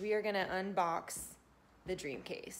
We are gonna unbox the Dreamcase.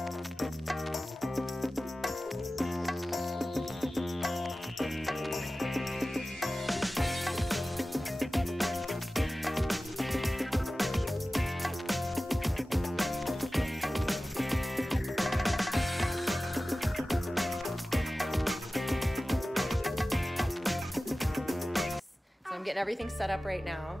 Getting everything set up right now.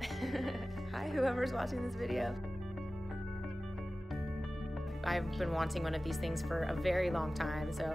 Hi, whoever's watching this video. I've been wanting one of these things for a very long time, so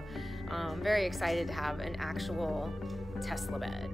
I'm very excited to have an actual Tesla bed.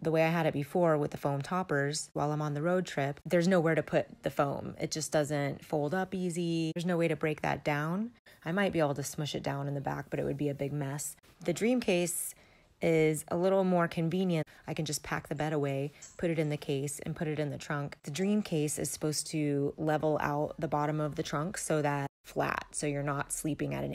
The way I had it before with the foam toppers while I'm on the road trip, there's nowhere to put the foam. It just doesn't fold up easy. There's no way to break that down. I might be able to smush it down in the back, but it would be a big mess. The Dreamcase is a little more convenient. I can just pack the bed away, put it in the case, and put it in the trunk. The Dreamcase is supposed to level out the bottom of the trunk so that flat, so you're not sleeping at an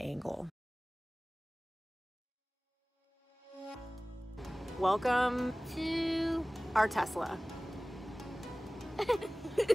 angle. Welcome to our Tesla.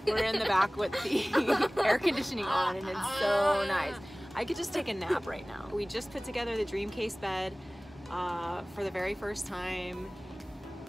We're in the back with the air conditioning on, and it's so nice. I could just take a nap right now. We just put together the Dreamcase bed uh, for the very first time,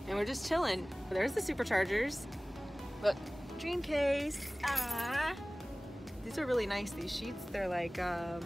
and we're just chilling. There's the superchargers. Look, Dreamcase. Ah, these are really nice. These sheets, they're like um,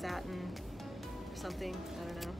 satin or something. I don't know.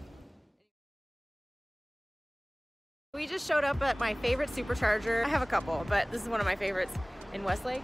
We just showed up at my favorite supercharger. I have a couple, but this is one of my favorites in Westlake.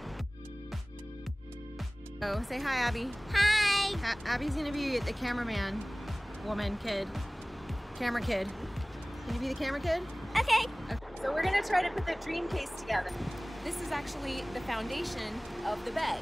Oh, say hi, Abby. Hi. Ha- Abby's gonna be the cameraman, woman, kid, camera kid. Can you be the camera kid? Okay. okay. So we're gonna try to put the Dreamcase together. This is actually the foundation of the bed.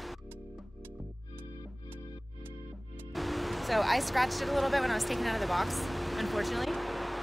So I scratched it a little bit when I was taking it out of the box, unfortunately.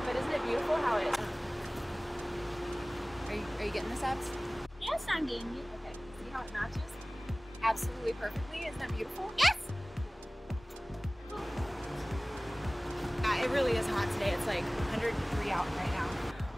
But isn't it beautiful how it? Uh, are you, are you getting this, Abs? Yes, I'm getting you. Okay. See how it matches? Absolutely perfectly. Isn't that beautiful? Yes. It really is hot today. It's like 103 out right now.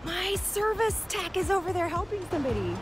My service tech is over there helping somebody.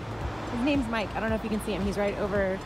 His name's Mike. I don't know if you can see him. He's right over.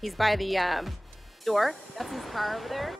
He's by the um, door. That's his car over there.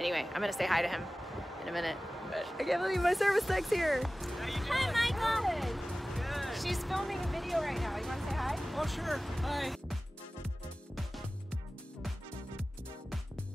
Anyway, I'm gonna say hi to him in a minute. But I can't believe my service tech's here. Hi, Michael. She's filming a video right now. You want to say hi? Oh, sure. Hi.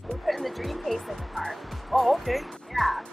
We're putting the Dreamcase in the car. Oh, okay. Yeah.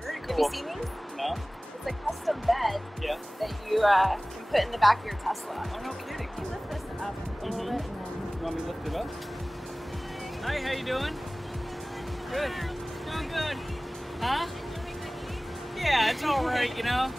Very cool. Have you seen these? No? It's a custom bed Yeah. that you uh, can put in the back of your Tesla. Oh, no kidding. Can you lift this up a little Mhm. bit and You want me to lift it up? Hi, how you doing? Good. Doing good. Huh? Yeah, it's all right, you know.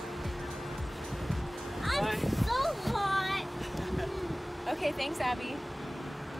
Thanks, Abby.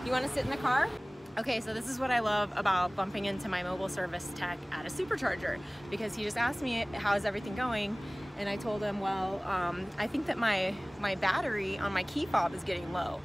You want to sit in the car? Okay, so this is what I love about bumping into my mobile service tech at a supercharger because he just asked me how's everything going, and I told him, well, um, I think that my my battery on my key fob is getting low.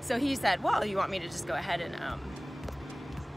So he said, well, you want me to just go ahead and um,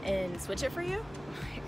and switch it for you?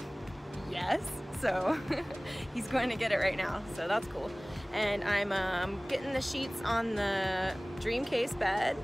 yes. So he's going to get it right now. So that's cool. And I'm um, getting the sheets on the Dreamcase bed.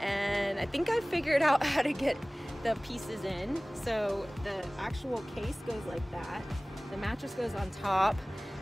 And I think I figured out how to get the pieces in. So the actual case goes like that. The mattress goes on top.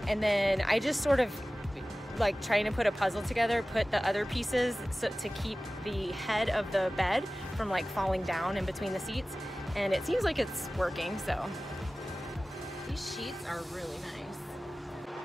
And then I just sort of like trying to put a puzzle together, put the other pieces so, to keep the head of the bed from like falling down in between the seats. And it seems like it's working, so. These sheets are really nice.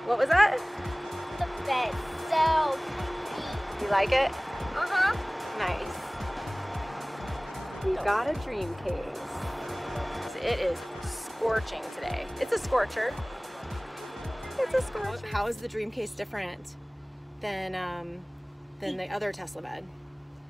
What was that? The bed so You like it? Uh huh. Nice. We've got a dream case. It is scorching today. It's a scorcher. It's a scorcher. How is the Dreamcase different than um, than the other Tesla bed?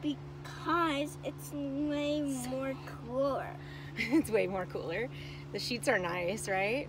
Because it's way more cooler. it's way more cooler. The sheets are nice, right?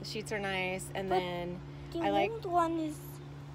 The sheets are nice, and But then The I like- The old one is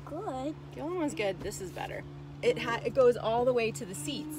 good. the old one's good. This is better. It ha- it goes all the way to the seats.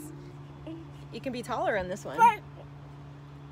You can be taller in this one. Fart.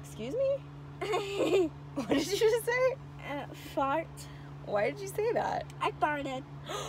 Excuse me? What did you just say? uh, fart. Why did you say that? I farted.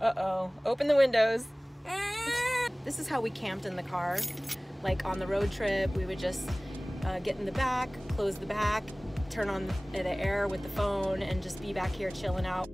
Uh oh. Open the windows. Ah. This is how we camped in the car. Like on the road trip, we would just uh, get in the back, close the back, turn on the air with the phone, and just be back here chilling out.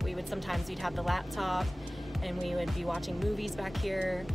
We would sometimes we'd have the laptop, and we would be watching movies back here.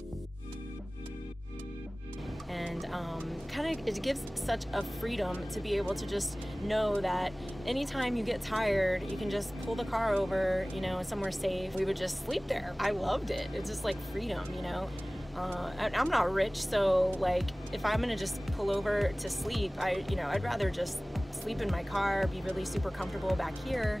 and um, kind of it gives such a freedom to be able to just know that anytime you get tired you can just pull the car over you know somewhere safe. We would just sleep there. I loved it. It's just like freedom you know? Uh, i'm not rich so like if i'm gonna just pull over to sleep i you know i'd rather just sleep in my car be really super comfortable back here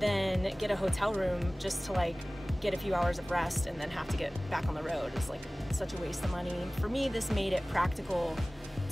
than get a hotel room just to like get a few hours of rest and then have to get back on the road is like such a waste of money. For me, this made it practical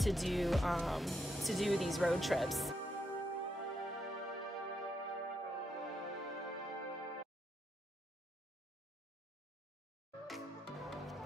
to do um, to do these road trips.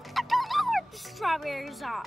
I don't know where the strawberries are.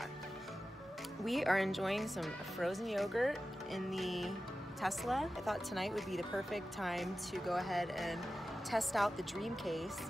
We are enjoying some frozen yogurt in the Tesla. I thought tonight would be the perfect time to go ahead and test out the Dreamcase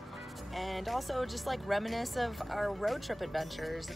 and also just like reminisce of our road trip adventures.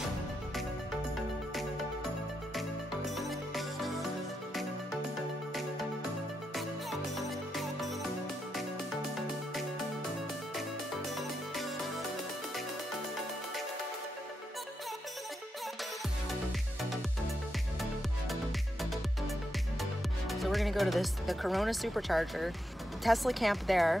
So we're gonna go to this the Corona Supercharger, Tesla camp there,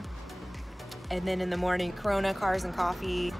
and then in the morning Corona cars and coffee.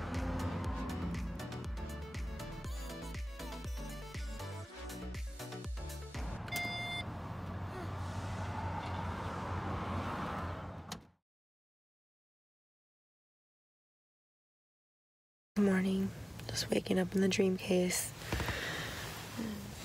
Good morning. Just waking up in the Dreamcase.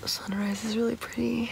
The sunrise is really pretty.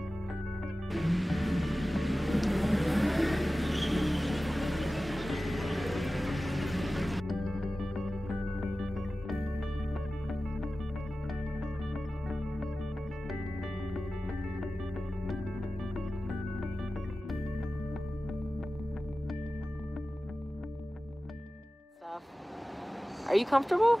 Are you comfortable?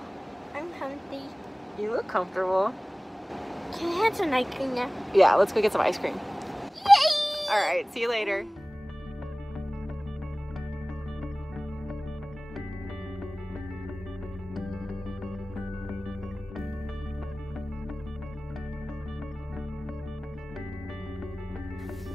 I'm comfy. You look comfortable. Can I have some ice cream now? Yeah, let's go get some ice cream. Yay! All right, see you later.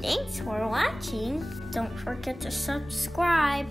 Thanks for watching. Don't forget to subscribe.